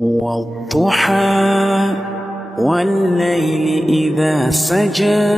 والضحى والليل إذا سجى.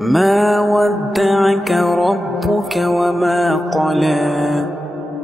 ما ودعك ربك وما قلى.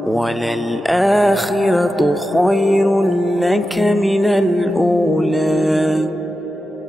وللآخرة خير لك من الأولى.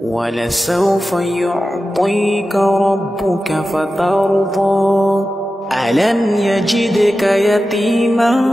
ولسوف يعطيك ربك فترضى. ألم يجدك يتيما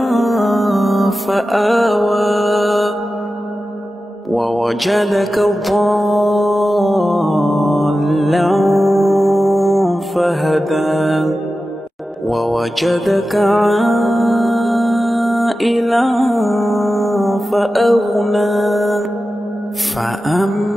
فآوى ووجدك ضالا فهدى ووجدك عائلا فأغنى فأما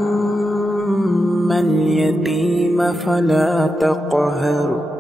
اليتيم فلا تقهر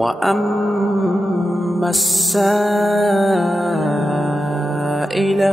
وأما السائل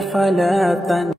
فلا تنهر